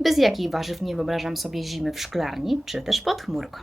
bez jakich warzyw nie wyobrażam sobie zimy w szklarni czy też pod chmurką.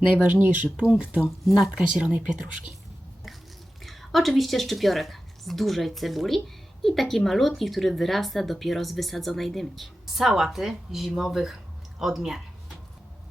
Najważniejszy punkt to natka zielonej pietruszki. Oczywiście szczypiorek z dużej cebuli i taki malutki, który wyrasta dopiero z wysadzonej dymki. Sałaty zimowych odmian.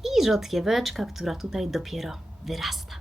I rzodkieweczka, która tutaj dopiero wyrasta.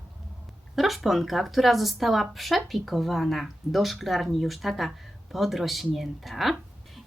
Roszponka, która została przepikowana do szklarni już taka podrośnięta.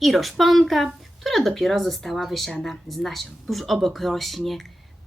I roszponka, która dopiero została wysiana z nasion. Tuż obok rośnie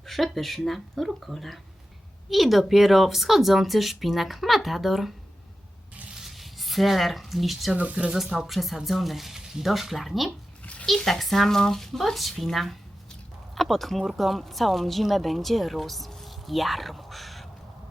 przepyszna rukola. I dopiero wschodzący szpinak matador. Seler liściowy, który został przesadzony do szklarni. I tak samo bocźwina. A pod chmurką całą zimę będzie rósł jarmuż.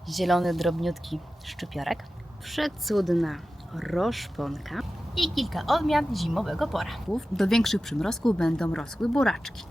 Zielony, drobniutki szczypiorek. Przecudna roszponka. I kilka odmian zimowego poraków. Do większych przymrozków będą rosły buraczki.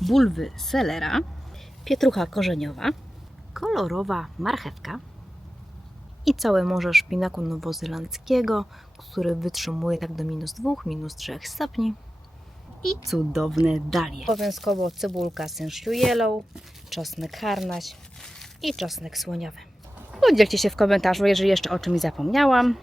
Bulwy selera. Pietrucha korzeniowa. Kolorowa marchewka. I całe morze szpinaku nowozelandzkiego, który wytrzymuje tak do minus 2, minus 3 stopni i cudowne dalie. Obowiązkowo cebulka sężciu yellow, czosnek harnaś i czosnek słoniowy. Podzielcie się w komentarzu, jeżeli jeszcze o czymś zapomniałam.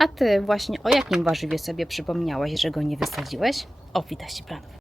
A Ty właśnie o jakim warzywie sobie przypomniałeś, że go nie wysadziłeś? O, witaści planów.